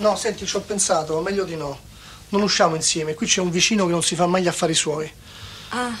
No, senti, ci ho pensato, meglio di no. Non usciamo insieme, qui c'è un vicino che non si fa mai gli affari suoi. Ah,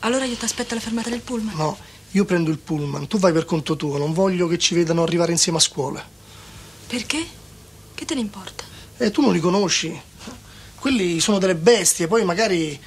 allora io ti aspetto alla fermata del pullman. No, io prendo il pullman, tu vai per conto tuo, non voglio che ci vedano arrivare insieme a scuola. Perché? Che te ne importa? Eh, tu non li conosci. Quelli sono delle bestie, poi magari,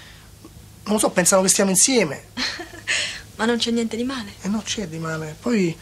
non lo so, pensano che stiamo insieme. Ma non c'è niente di male. Eh no, c'è di male. Poi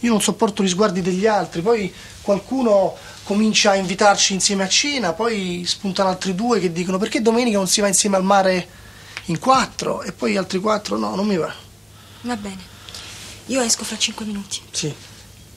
io non sopporto gli sguardi degli altri, poi qualcuno comincia a invitarci insieme a cena, poi spuntano altri due che dicono perché domenica non si va insieme al mare in quattro e poi altri quattro no, non mi va. Va bene. Io esco fra cinque minuti. Sì.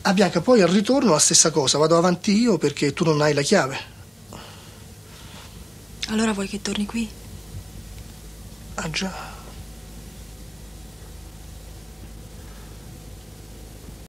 Ah Bianca, poi al ritorno la stessa cosa, vado avanti io perché tu non hai la chiave. Allora vuoi che torni qui? Ah già.